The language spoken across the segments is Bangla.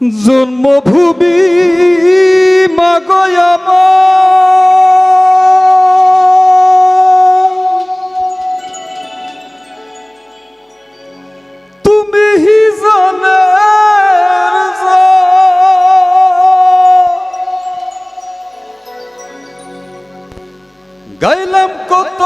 জন্মভূমি মাগয়ামা তুমি হি জানের গাইলাম কত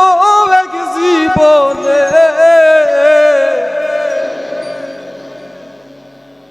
এক জীবনে।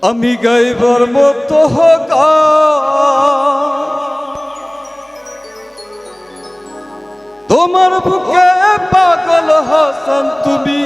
আমি গাইবার মতো হকা তোমার বুকে পাগল হাসান, তুমি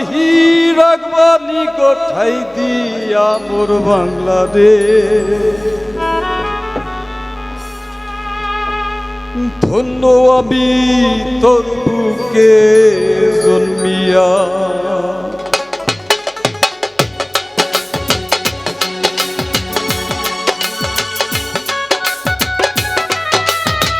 রাগবানি গোঠাই দিয়া মোর বাংলাদেশ। ধন্য আমি তোর বুকে জন্মিয়া।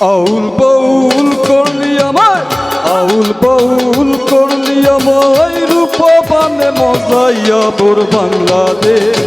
আউল বাউল করলি আমায়, আউল বাউল করলি আমায়, রূপবানে মজাইয়া বোর বাংলাদেশ।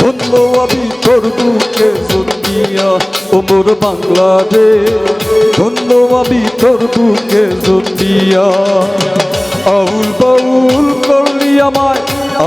ধন্য আমি তোর বুকে জন্মিয়া ও মোর বাংলাদেশ। ধন্য আমি তোর বুকে জন্মিয়া আউল বাউল করলি আমায়,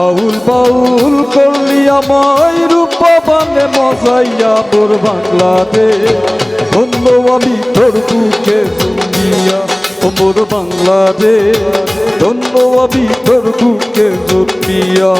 আউল বাউল করলি আমায়, রূপবানে মজাইয়া বোর বাংলাদেশ। ধন্য আমি তোর বুকে জন্মিয়া ওমর বাংলা রে ধন্য আমি তোর বুকে জন্মিয়া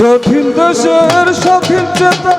স্বাধীন দেশের স্বাধীন চেতা।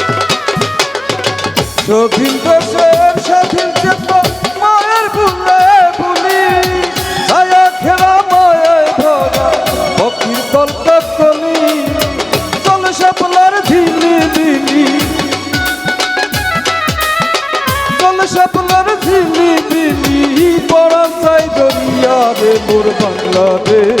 বাংলাদেশ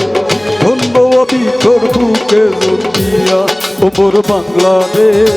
ধন্য আমি তোর বুকে জন্মিয়া ওপর বাংলাদেশ।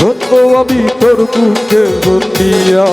ধন্য আমি তোর বুকে জন্মিয়া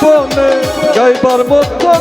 জীবনে গাইবার মতো।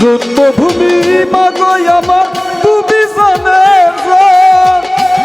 জন্মভূমি মাগয় আমার তুমি।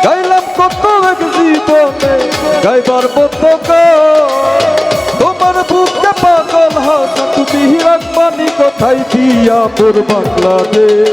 গাইলাম কত জীবনে গাইবার মতো কোথায় দিয়া মোর বাংলাদেশ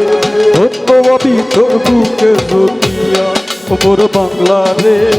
ধন্য আমি তোর বুকে জন্মিয়া ও মোর বাংলাদেশ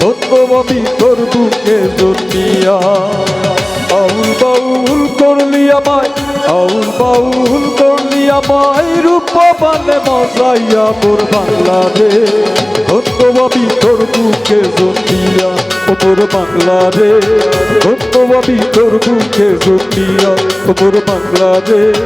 ধন্য আমি তোর বুকে জন্মিয়া আউল বাউল করলি আমায়, আউল বাউল করলি আমায়, রূপবানে মজাইয়া মোর বাংলাদেশ ধন্যবাবি তোর বুকে জন্মিয়া ও মোর বাংলাদেশ ধন্যবাবি তোর বুকে জন্মিয়া ও মোর বাংলাদেশ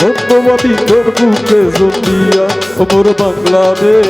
ধন্যবাবি তোর বুকে জন্মিয়া ও মোর বাংলাদেশ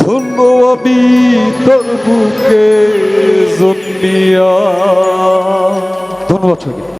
ধন্যবাবি তোর বুকে জন্মিয়া ধন্যবাদ